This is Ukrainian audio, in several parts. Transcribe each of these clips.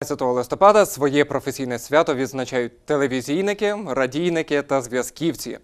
15 листопада своє професійне свято відзначають телевізійники, радійники та зв'язківці.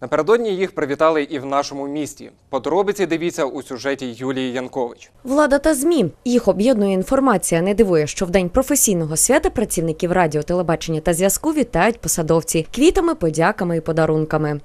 Напередодні їх привітали і в нашому місті. Подробиці дивіться у сюжеті Юлії Янкович. Влада та змі їх об'єднує інформація. Не дивує, що в день професійного свята працівників радіо, телебачення та зв'язку вітають посадовці квітами, подяками і подарунками.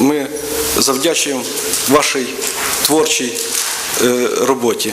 Ми завдячуємо вашій творчій роботі.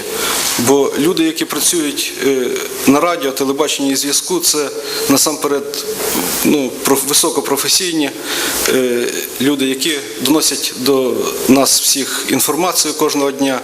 Бо люди, які працюють е, на радіо, телебаченні і зв'язку, це насамперед ну, високопрофесійні е, люди, які доносять до нас всіх інформацію кожного дня.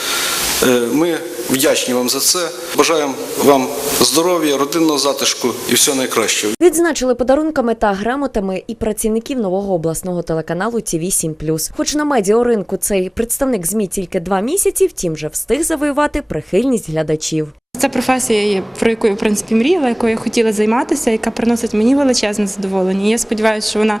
Е, Ми вдячні вам за це. Бажаємо вам здоров'я, родинного затишку і всього найкращого. Відзначили подарунками та грамотами і працівників нового обласного телеканалу ТІВІ 7 Хоч на медіоринку цей представник змі тільки два місяці, втім вже встиг завоювати прихильність глядачів. Це професія, про яку я в принципі мріяла, якою я хотіла займатися, яка приносить мені величезне задоволення. І я сподіваюся, що вона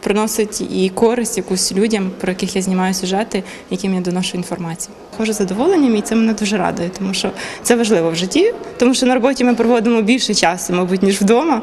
приносить і користь якусь людям, про яких я знімаю сюжети, яким я доношу інформацію. Хожу задоволенням, і це мене дуже радує, тому що це важливо в житті, тому що на роботі ми проводимо більше часу, мабуть, ніж вдома.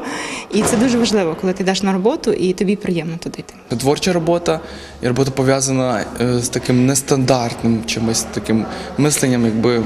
І це дуже важливо, коли ти йдеш на роботу і тобі приємно туди йти. Творча робота і робота пов'язана е, з таким нестандартним чимось таким мисленням, якби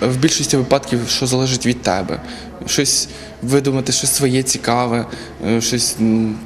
в більшості випадків, що залежить від тебе. Щось видумати, щось своє цікаве, е, щось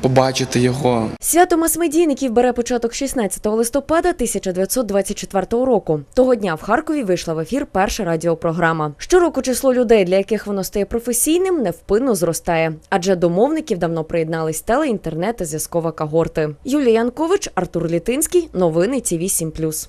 побачити його. Свято мас-медійників бере початок 16 листопада 1924 року. Того дня в Харкові вийшла в ефір перша радіопрограма. Щороку число людей, для яких воно стає професійним, невпинно зростає, адже до мовників давно приєднались теле, інтернет та зв'язкова когорти. Юлія Янкович, Артур Літинський. Новини ТІВІ 7+.